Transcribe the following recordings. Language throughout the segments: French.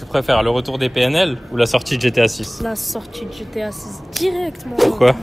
Tu préfères le retour des PNL ou la sortie de GTA 6 La sortie de GTA 6 directement. Pourquoi?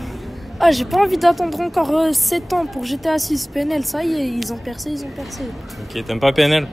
Ah, j'ai pas envie d'attendre encore euh, 7 ans pour GTA 6. PNL, ça y est, ils ont percé, ils ont percé. Ok, t'aimes pas PNL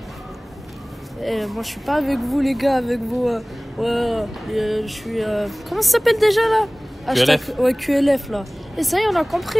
eh, moi, je suis pas avec vous, les gars, avec vous euh, ouais, euh, euh, je suis. comment ça s'appelle déjà là? QLF. Hashtag- Ouais, QLF là. Et ça y est, on a compris.